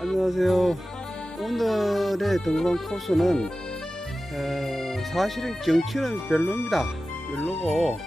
안녕하세요. 오늘의 등반 코스는 에, 사실은 경치는 별로입니다. 별로고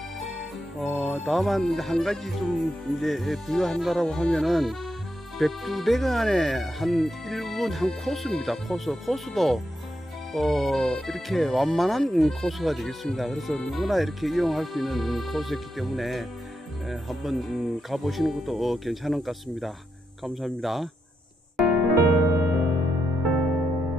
어, 다만 한 가지 좀 이제 부여한다라고 하면은 백두대간의 한 일본 한 코스입니다. 코스 코스도 어, 이렇게 완만한 코스가 되겠습니다. 그래서 누구나 이렇게 이용할 수 있는 코스였기 때문에 에, 한번 음, 가보시는 것도 어, 괜찮은 것 같습니다. 감사합니다.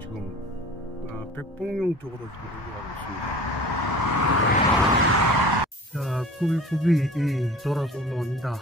지금 어, 백봉룡 쪽으로 지금 올라가고 있습니다. 자, 굽이굽이 돌아서 올라옵니다.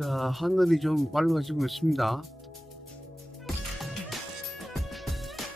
자, 하늘이 좀 맑아지고 있습니다.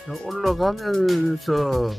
자, 올라가면서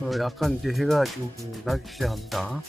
어, 약간 이제 해가 지금 나기 시작합니다.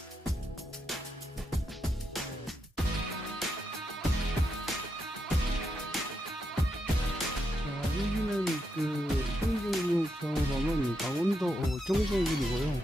정성군이고요.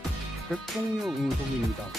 백봉령동입니다. 자,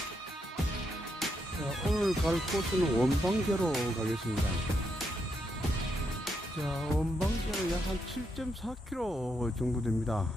오늘 갈 코스는 원방제로 가겠습니다. 자, 원방제로 약 한 7.4km 정도 됩니다.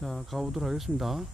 자, 가보도록 하겠습니다.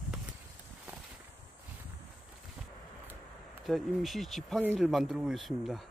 자, 임시 지팡이를 만들고 있습니다.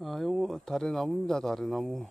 아, 요거 다래나무입니다, 다래나무.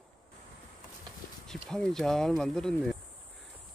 지팡이 잘 만들었네요.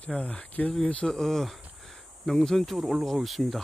자, 계속해서, 어, 능선 쪽으로 올라가고 있습니다.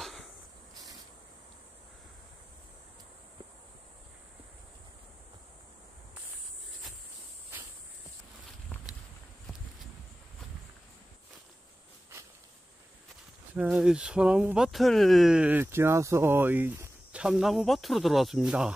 자, 이 소나무 밭을 지나서 이 참나무 밭으로 들어왔습니다.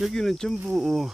여기는 전부 어,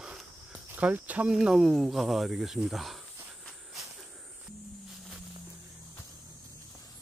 갈참나무가 되겠습니다.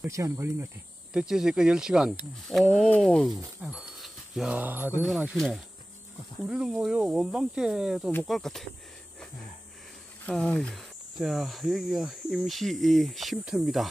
몇 시간 걸린 것 같아. 대체니까 10시간. 오, 아이고. 야 대단하시네. 우리는 뭐요, 원방제도 못 갈 것 같아. 아유. 자, 여기가 임시 이 쉼터입니다.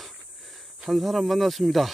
한 사람 만났습니다.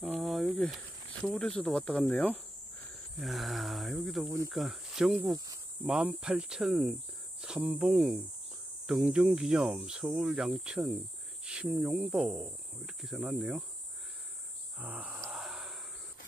아, 여기 서울에서도 왔다 갔네요. 야, 여기도 보니까 전국 18,000 삼봉 등정 기념 서울 양천 심용보 이렇게 써놨네요. 아,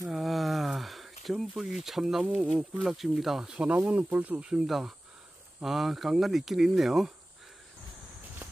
아, 전부 이 참나무 군락지입니다. 소나무는 볼 수 없습니다. 아, 간간히 있긴 있네요.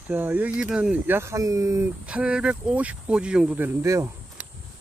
자, 여기는 약 한 850고지 정도 되는데요.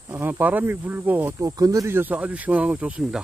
아, 바람이 불고 또 그늘이 져서 아주 시원하고 좋습니다.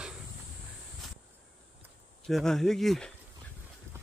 자, 여기,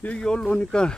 여기 올라오니까,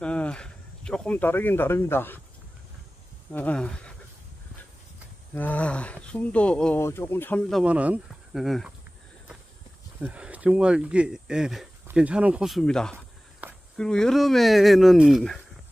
아, 조금 다르긴 다릅니다. 아, 아, 숨도 어, 조금 찹니다만은, 예, 예, 정말 이게, 예, 괜찮은 코스입니다. 그리고 여름에는,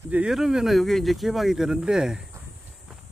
이제 여름에는 이게 이제 개방이 되는데,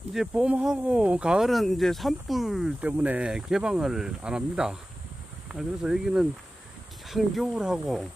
이제 봄하고 가을은 이제 산불 때문에 개방을 안 합니다. 아, 그래서 여기는 한겨울하고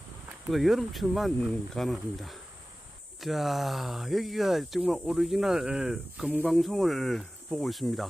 그 여름철만 가능합니다. 자, 여기가 정말 오리지널 금강송을 보고 있습니다.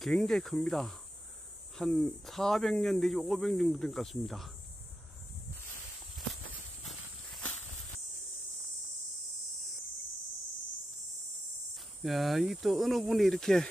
굉장히 큽니다. 한 400년 내지 500년 정도 된 것 같습니다. 야, 이 또 어느 분이 이렇게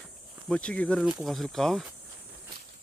멋지게 걸어놓고 갔을까?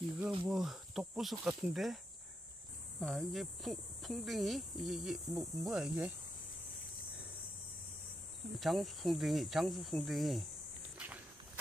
이거 뭐 독보석 같은데? 아, 이게 풍, 풍뎅이? 이게, 이게 뭐, 뭐야 이게? 장수풍뎅이, 장수풍뎅이.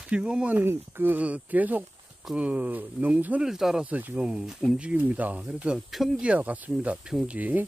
지금은 그 계속 그 능선을 따라서 지금 움직입니다. 그래서 평지와 같습니다. 평지.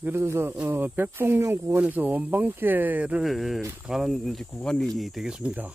그래서 어, 백봉령 구간에서 원방제를 가는 구간이 되겠습니다.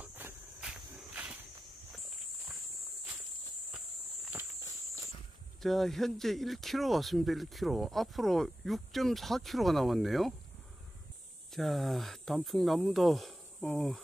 자, 현재 1km 왔습니다. 1km. 앞으로 6.4km가 남았네요. 자, 단풍나무도 어,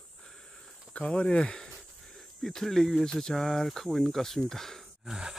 가을에 빛을 내기 위해서 잘 크고 있는 것 같습니다. 아.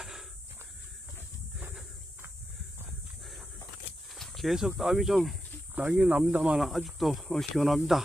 계속 땀이 좀 나긴 납니다만 아직도 어, 시원합니다.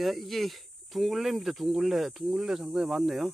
예, 이게 둥글레입니다. 둥글레. 둥글레 상당히 많네요.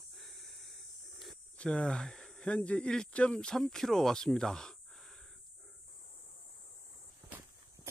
자, 현재 1.3km 왔습니다.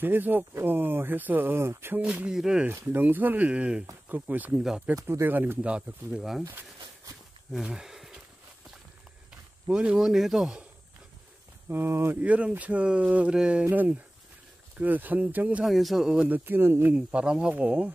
계속 어, 해서 어, 평지를 능선을 걷고 있습니다. 백두대간입니다. 백두대간. 예. 뭐니 뭐니 해도 어, 여름철에는 그 산 정상에서 어, 느끼는 바람하고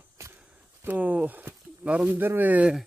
또 나름대로의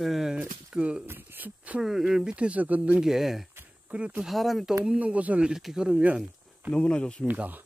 에, 그 숲을 밑에서 걷는 게 그리고 또 사람이 또 없는 곳을 이렇게 걸으면 너무나 좋습니다.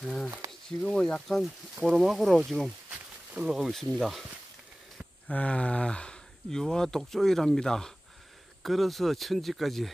아, 지금은 약간 오르막으로 지금 올라가고 있습니다. 아, 유화 독조이랍니다. 걸어서 천지까지.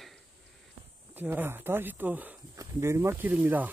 자, 다시 또 내리막길입니다.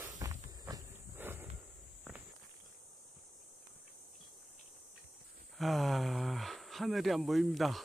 아, 하늘이 안 보입니다.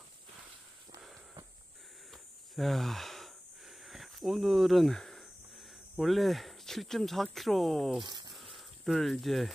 자, 오늘은 원래 7.4km 를 이제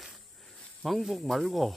왕복 말고,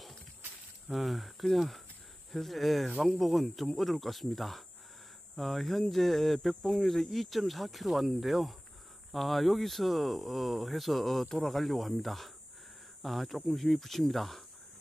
어, 그냥 해서 예, 왕복은 좀 어려울 것 같습니다. 어, 현재 백봉리에서 2.4km 왔는데요. 아, 여기서 어, 해서 어, 돌아가려고 합니다. 아, 조금 힘이 붙입니다.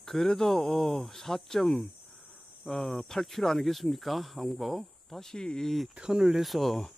그래도 어, 4.8km 아니겠습니까? 왕복. 다시 이 턴을 해서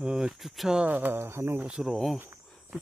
어, 주차하는 곳으로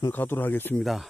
어, 가도록 하겠습니다.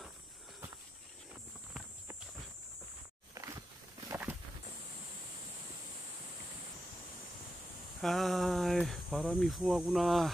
아, 바람이 후하구나.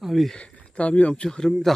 땀이, 땀이 엄청 흐릅니다.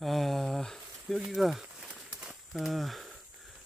아, 여기가, 아,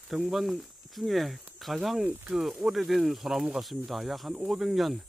등반 중에 가장 그 오래된 소나무 같습니다. 약 한 500년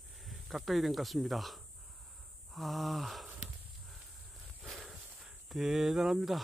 가까이 된 것 같습니다. 아, 대단합니다.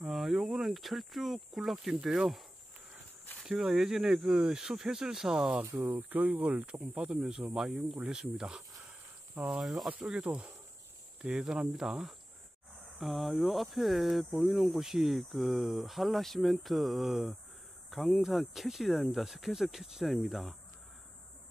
아, 요거는 철쭉 군락지인데요. 제가 예전에 그 숲 해설사 그 교육을 조금 받으면서 많이 연구를 했습니다. 아, 요 앞쪽에도 대단합니다. 아, 요 앞에 보이는 곳이 그 한라 시멘트 어, 강산 채취장입니다. 스케석 채취장입니다.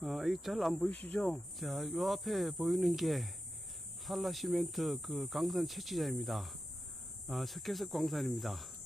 아, 이잘 안 보이시죠? 자, 요 앞에 보이는 게 한라 시멘트 그 강산 채취장입니다. 아, 스케석 광산입니다.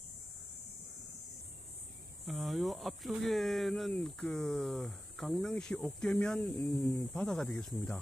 아, 요 앞쪽에는 그 강릉시 옥계면 음, 바다가 되겠습니다.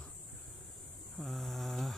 아,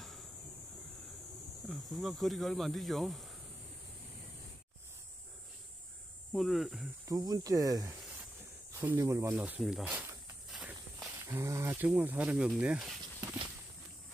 아, 불과 거리가 얼마 안 되죠. 오늘 두 번째 손님을 만났습니다. 아, 정말 사람이 없네.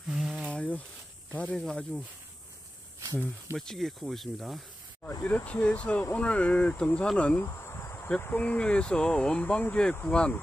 아, 요 다리가 아주 어, 멋지게 크고 있습니다. 아, 이렇게 해서 오늘 등산은 백봉령에서 원방제 구간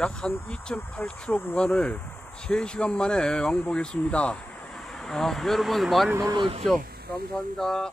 약 한 2.8km 구간을 3시간 만에 왕복했습니다. 아, 여러분 많이 놀러 오십시오. 감사합니다.